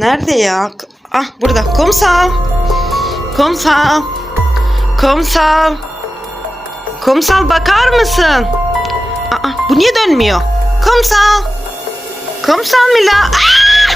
nerede ya? Ah burada. Kumsal. Kumsal. Kumsal. Kumsal bakar mısın? Aa, bu niye dönmüyor? Kumsal. Kumsal Mila. Aa!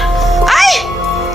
Ay!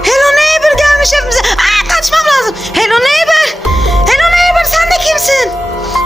Hello Neighbor gelmiş evimize. Aa, kaçmam lazım. Hello Neighbor. Hello Neighbor sen de kimsin?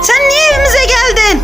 Sen niye evimize geldin?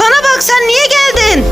Bana bak sen niye geldin?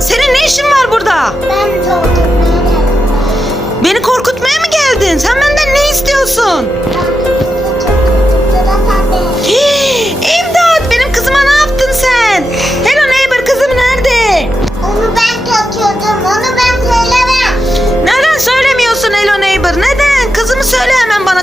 Senin ne işin var burada? Ben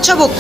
çabuk.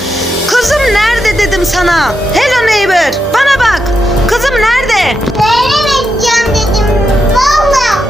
Kızım nerede dedim sana? Hello neighbor bana bak. Kızım nerede? Söylemeyeceğim dedim. Valla.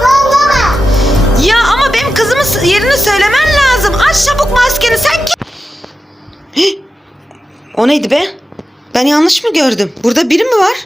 Valla. Ya ama benim kızımın yerini söylemen lazım. Aç çabuk maskeni sen kim? Hih! O neydi be? Ben yanlış mı gördüm? Burada biri mi var?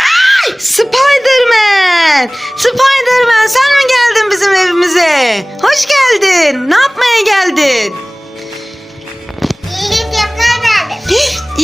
Ay! Spiderman! Spiderman sen mi geldin bizim evimize? Hoş geldin. Ne yapmaya geldin?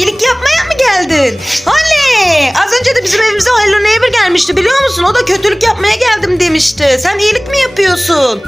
İyilik yapmaya mı geldin? Oley! Az önce de bizim evimize Hello Neighbor gelmişti biliyor musun? O da kötülük yapmaya geldim demişti. Sen iyilik mi yapıyorsun?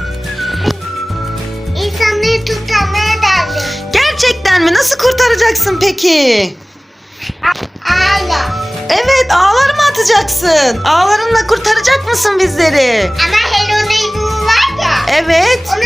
İnsanları kurtarmaya geldim. Gerçekten mi? Nasıl kurtaracaksın peki? Aile. Evet ağlar mı atacaksın? Ağlarınla kurtaracak mısın bizleri? Ama Hello Neighbor var ya. Evet. Onu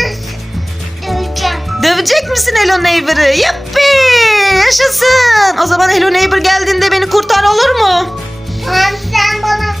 döveceğim. Dövecek misin Hello Neighbor'ı? Yuppi! Yaşasın. O zaman Hello Neighbor geldiğinde beni kurtar olur mu? Tamam sen bana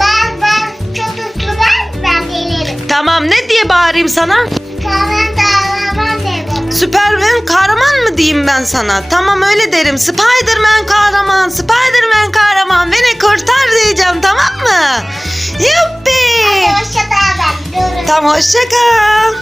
ben ben çok hızlı ver ben gelirim. Tamam ne diye bağırayım sana? Kahven dağlaman dedim. Süpermen kahraman mı diyeyim ben sana? Tamam öyle derim. Spiderman kahraman, Spiderman kahraman beni kurtar diyeceğim tamam mı? Yuppi! Hadi hoşça kal ben görürüm. Tamam hoşça kal.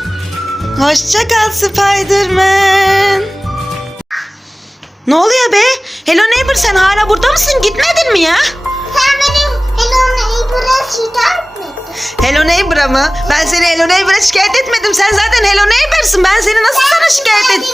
Hoşça kal Spiderman. Ne oluyor be? Hello Neighbor sen hala burada mısın? Gitmedin mi ya? Sen benim Hello Neighbor'a şikayet mi ettin? Hello Neighbor'a mı? Ben seni Hello Neighbor'a şikayet etmedim. Sen zaten Hello Neighbor'sın. Ben seni nasıl sana şikayet et?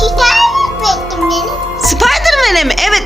Şikayet mi ettin beni? Spiderman'e mi? Evet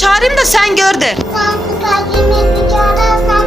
çağırayım da sen gör de. Sen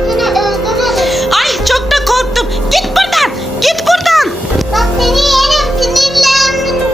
seni öldürürüm. Ay çok da korktum. Git buradan. Git buradan. Bak seni yerim sinirlendirme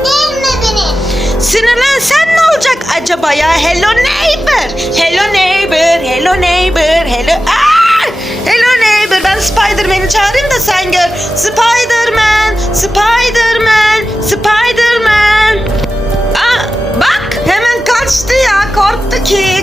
beni. Sinirlensen ne olacak acaba ya? Hello neighbor. Hello neighbor. Hello neighbor. Hello. Aa! Hello neighbor. Ben Spider-Man'i çağırayım da sen gör. Spider-Man. Spider-Man. Spider-Man.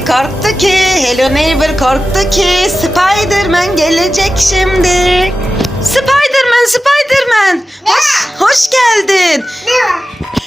Korktu ki. Hello neighbor korktu ki. Spider-Man gelecek şimdi. Spider-Man, Spider-Man. Hoş, hoş geldin.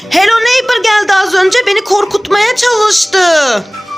Hello Neighbor geldi az önce beni korkutmaya çalıştı.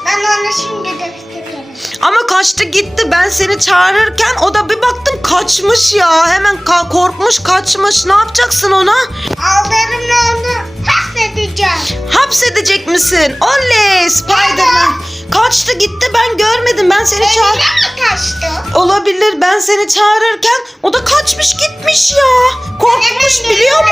Ben onu şimdi gösteririm. Ama kaçtı gitti ben seni çağırırken o da bir baktım kaçmış ya. Hemen ka- korkmuş kaçmış. Ne yapacaksın ona? Aldırımla onu hapsedeceğim. Hapsedecek misin? Oley Spiderman. Kaçtı gitti ben görmedim ben seni çağır... Mi kaçtı? Olabilir ben seni çağırırken o da kaçmış gitmiş ya. Korkmuş Neden biliyor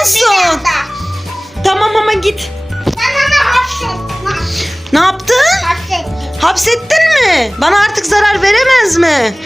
musun? Tamam ama git. Ben onu hapsettim. Ne yaptın? Hapsettim. Hapsettin mi? Bana artık zarar veremez mi?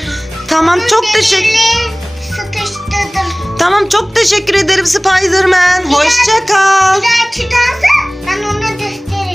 Tamam çok teşekkür Demirle Sıkıştırdım. Tamam çok teşekkür ederim Spider-Man. Hoşça kal. Bir daha çıkarsa ben gösteririm.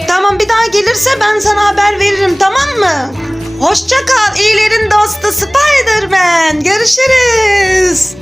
Tamam bir daha gelirse ben sana haber veririm tamam mı? Hoşça kal. İyilerin dostu Spider-Man. Görüşürüz.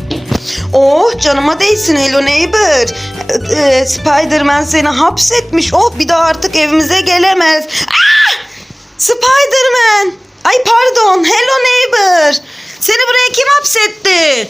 Oh canıma değsin Hello Neighbor. Ee, e, Spider-Man seni hapsetmiş. Oh bir daha artık evimize gelemez. Ah! Spider-Man. Ay pardon Hello Neighbor. Seni buraya kim hapsetti?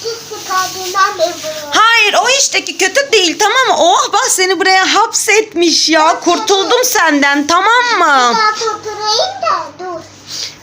Kötü. Hayır o işteki kötü değil tamam mı? Oh bak seni buraya hapsetmiş ya. Kurtuldum senden tamam mı? Daha tutturayım da dur.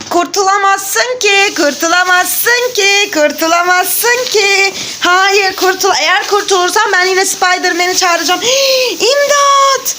Kurtulamazsın ki, kurtulamazsın ki, kurtulamazsın ki. Hayır kurtul. Eğer kurtulursan ben yine Spider-Man'i çağıracağım. Hii, İmdat!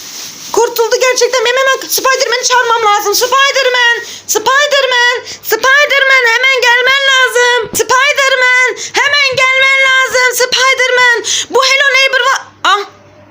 Kurtuldu gerçekten. Hemen hemen Spiderman'i çağırmam lazım. Spiderman! Spiderman! Spiderman hemen gelmen lazım. Spiderman! Hemen gelmen lazım. Spiderman! Bu Hello Neighbor var. Ah!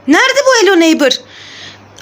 Nerede bu Hello Neighbor?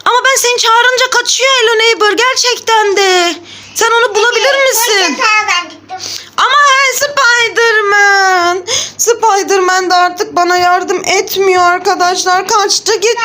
Ama ben seni çağırınca kaçıyor Hello Neighbor gerçekten de. Sen onu bulabilir misin? Hoşça ben gittim. Ama Spiderman. Spiderman de artık bana yardım etmiyor arkadaşlar. Kaçtı gitti.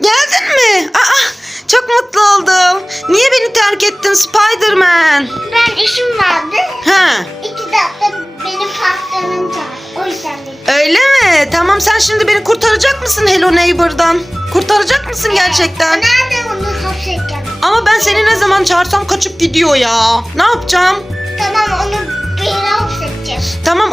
Geldin mi? Aa, çok mutlu oldum. Niye beni terk ettin Spiderman? Ben işim vardı. Ha, İki dakika benim patronum çağırdı. O yüzden öyle mi? Tamam sen şimdi beni kurtaracak mısın Hello Neighbor'dan? Kurtaracak mısın gerçekten? Nerede onu hapsedeceğim? Ama ben seni ne zaman çağırsam kaçıp gidiyor ya. Ne yapacağım? Tamam onu beni hapsedeceğim. Tamam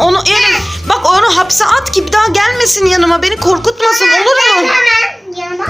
onu yani bak onu hapse at ki bir daha gelmesin yanıma. Beni korkutmasın Hemen, olur ben mu? Hemen yanıma.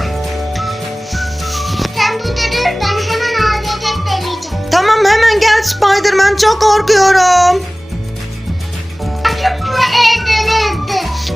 Sen burada dur ben hemen ailecek deneyeceğim. Tamam hemen gel Spiderman çok korkuyorum.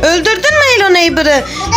Öldürdün mü Hello Neighbor'ı?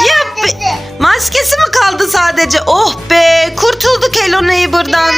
Ya be- maskesi mi kaldı sadece? Oh be kurtulduk Hello Neighbor'dan.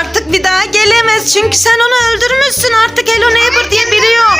Artık bir daha gelemez çünkü sen onu öldürmüşsün artık Hello Neighbor diye biri yok.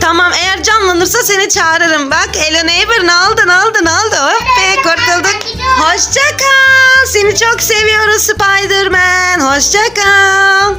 Tamam eğer canlanırsa seni çağırırım. Bak Hello Neighbor ne oldu ne oldu ne oldu? Oh be kurtulduk. Hoşça kal. Seni çok seviyoruz Spiderman. Hoşça kal.